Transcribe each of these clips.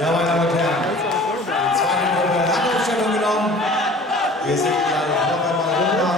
Ja, meine Damen und Herren, die zweite Gruppe hat genommen. Wir sind noch einmal runter.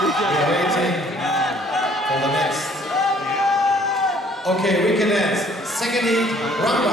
Und wir waiting for the next. Okay, we can dance. Second heat, round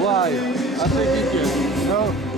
Why? I think. No.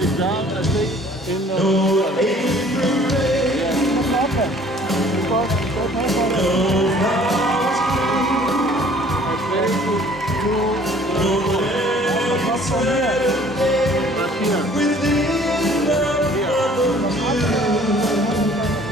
sit down. I take in the. No problem. Because they pay for the I pay to you. not from here. But here. Here.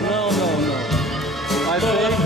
No, no, no. I pay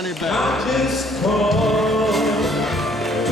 To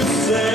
say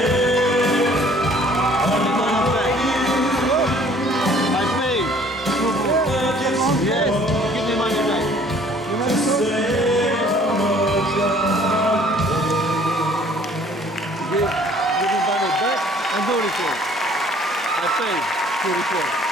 Give. Give me money back. And no report. I pay to report.